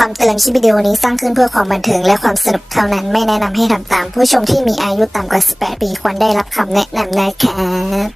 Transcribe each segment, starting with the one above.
คำเตือนคลิปวิดีโอนี้สร้างขึ้นเพื่อความบันเทิงและความสนุกเท่านั้นไม่แนะนำให้ทำตาม ผู้ชมที่มีอายุต่ำกว่า 18 ปีควรได้รับคำแนะนำนะครับ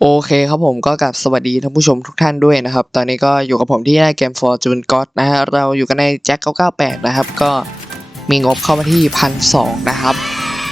โอเคครับผมก็กลับสวัสดีท่านผู้ชมทุกท่านด้วยนะครับ ตอนนี้ก็อยู่กับผมที่ได้าเกม Fortune God นะฮะเราอยู่กันในแจ็ค998 นะครับ ก็มีงบเข้ามาที่พันสนะครับ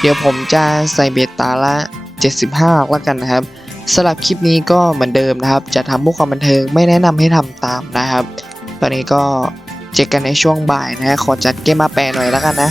เดี๋ยวผมจะใส่เบตาละ 75แล้วกันนะครับสำหรับคลิปนี้ก็เหมือนเดิมนะครับ จะทำเพื่อความบันเทิงไม่แนะนำให้ทำตามนะครับ ตอนนี้ก็ เจอกันในช่วงบ่ายนะฮะขอจัดเกมมาแปลหน่อยแล้วกันนะ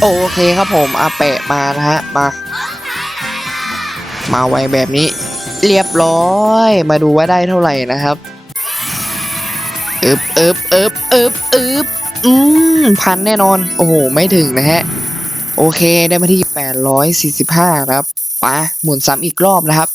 โอเคครับผมอาแปะมานะฮะ มา มาไวแบบนี้ เรียบร้อย มาดูว่าได้เท่าไหร่นะครับอึบอึบอึบอึบอึบอืมพันแน่นอน โอ้โห ไม่ถึงนะฮะ โอเคได้มาที่ 845 ครับปะหมุนซ้ำอีกรอบนะครับ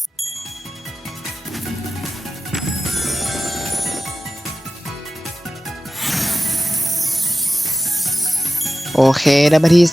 โอเค ได้มาที่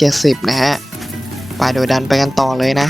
370 นะฮะ ไปโดยดันไปกันต่อเลยนะ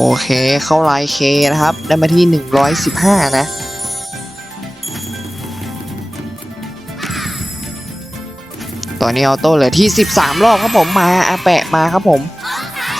โอเคเข้าไลน์เคนะครับ ได้มาที่ 115 นะตอนนี้ออโต้เหลือที่ 13 รอบครับผมมาอาแปะมาครับผม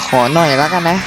ขอหน่อยแล้วกันนะ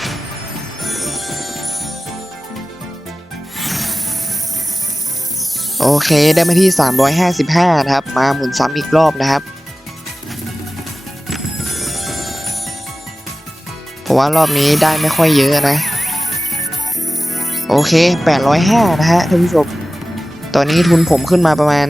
โอเคได้มาที่ 355 นะครับ มาหมุนซ้ำอีกรอบนะครับ ราะว่ารอบนี้ได้ไม่ค่อยเยอะนะ โอเค 805 นะฮะท่านผู้ชม ตอนนี้ทุนผมขึ้นมาประมาณ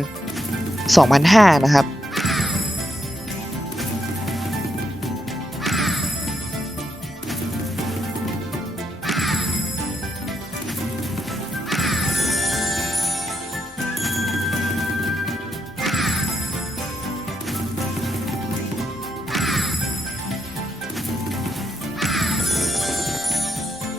2,500 นะครับ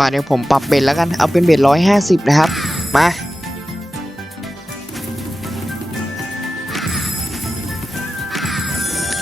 ป่าเดี๋ยวผมปรับเบ็ดแล้วกัน เอาเป็นเบ็ดร้อยห้าสิบนะครับ มา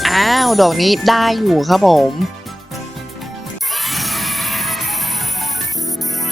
อ้าวดอกนี้ได้อยู่ครับผม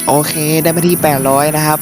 โอเคได้มาที่800นะครับ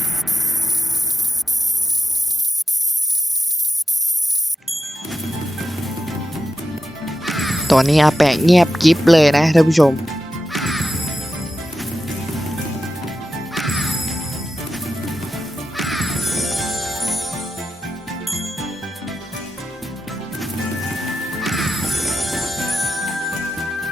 ตัวนี้อาแปะเงียบกิฟเลยนะท่านผู้ชม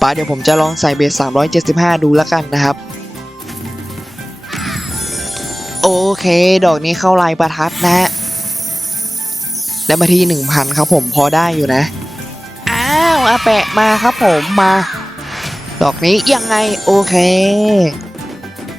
ป้าเดี๋ยวผมจะลองใส่เบส 375 ดูแล้วกันนะครับ โอเค ดอกนี้เข้าลายประทัดนะฮะได้มาที่ 1,000 ครับผมพอได้อยู่นะ อ้าวอาแปะมาครับผมมา ดอกนี้ยังไงโอเค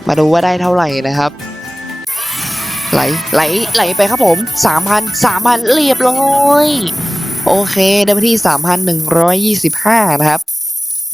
มาดูว่าได้เท่าไหร่นะครับไหลไหลไหลไปครับผม3,000 3,000 เรียบร้อย โอเค ได้มาที่ 3,125 นะครับ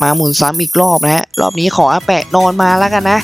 มาหมุนซ้ำอีกรอบนะฮะ รอบนี้ขออาแปะนอนมาแล้วกันนะ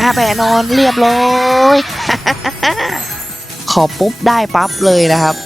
อาแปะนอนเรียบร้อยขอปุ๊บได้ปั๊บเลยนะครับ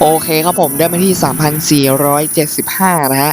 โอเคครับผมได้มาที่ 3,475 นะฮะ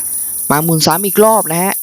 มาหมุนซ้ำอีกรอบนะฮะ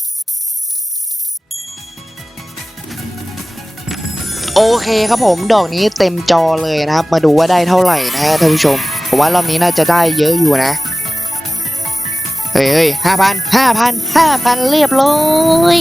โอเคครับผมดอกนี้เต็มจอเลยนะครับ มาดูว่าได้เท่าไหร่นะฮะท่านผู้ชม ผมว่ารอบนี้น่าจะได้เยอะอยู่นะเฮ้ยเฮ้ยห้าพันห้าพันห้าพันเรียบร้อย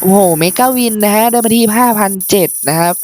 โอ้โหเมกาวินนะฮะได้มาที่ห้าพันเจ็ดนะครับ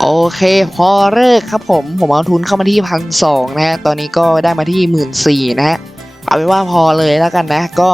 โอเคพอเลิกครับผมผมเอาทุนเข้ามาที่พันสองนะฮะตอนนี้ก็ได้มาที่หมื่นสี่นะฮะเอาเป็นว่าพอเลยแล้วกันนะก็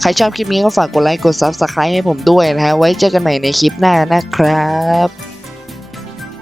ใครชอบคลิปนี้ก็ฝากกดไลค์กด Subscribe ให้ผมด้วยนะฮะ ไว้เจอกันใหม่ในคลิปหน้านะครับ